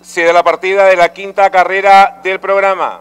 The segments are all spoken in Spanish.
de la partida de la quinta carrera del programa.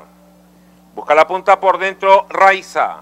Busca la punta por dentro Raiza.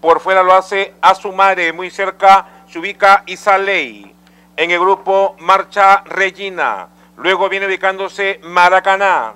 Por fuera lo hace Azumare. Muy cerca se ubica Isaley. En el grupo marcha Regina. Luego viene ubicándose Maracaná.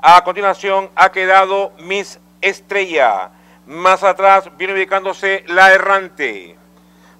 A continuación ha quedado Miss Estrella. Más atrás viene ubicándose La Errante.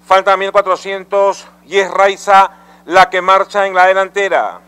Falta 1400 y es Raiza la que marcha en la delantera.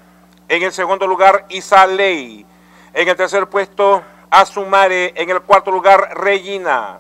En el segundo lugar, Isa Ley. En el tercer puesto, Azumare. En el cuarto lugar, Regina.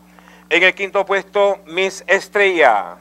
En el quinto puesto, Miss Estrella.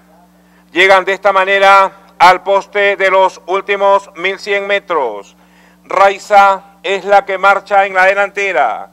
Llegan de esta manera al poste de los últimos 1100 metros. Raiza es la que marcha en la delantera.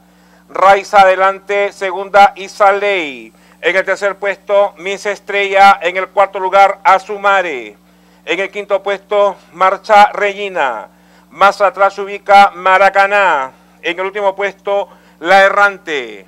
Raiza adelante, segunda Isa Ley. En el tercer puesto, Miss Estrella. En el cuarto lugar, Azumare. En el quinto puesto, marcha Regina. Más atrás se ubica Maracaná. En el último puesto, La Errante.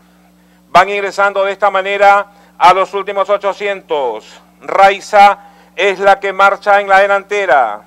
Van ingresando de esta manera a los últimos 800. Raiza es la que marcha en la delantera.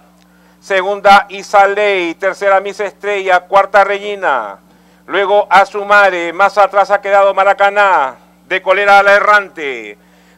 Segunda, Isaley. Tercera, Miss Estrella. Cuarta, Regina. Luego, Azumare. Más atrás ha quedado Maracaná. De colera a la errante.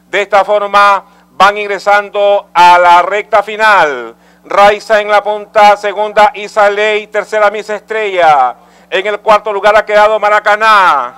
De esta forma van ingresando a la recta final. Raiza en la punta, segunda Isaley, tercera Miss Estrella. En el cuarto lugar ha quedado Maracaná.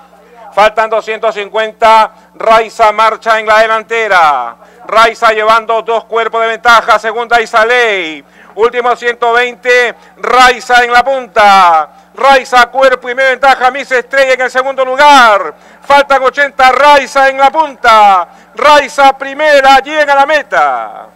Faltan 250, Raiza marcha en la delantera. Raiza llevando dos cuerpos de ventaja, segunda Isaley. Último 120, Raiza en la punta. Raiza cuerpo y media ventaja, Miss Estrella en el segundo lugar. Faltan 80, Raiza en la punta. Raiza primera, llega a la meta.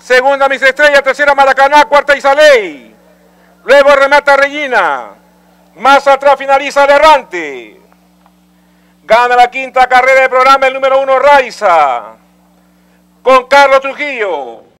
Segunda Miss Estrella, tercera Maracaná, cuarta Isaley. Luego remata Regina. Más atrás finaliza el errante. Gana la quinta carrera del programa el número uno Raiza. Con Carlos Trujillo.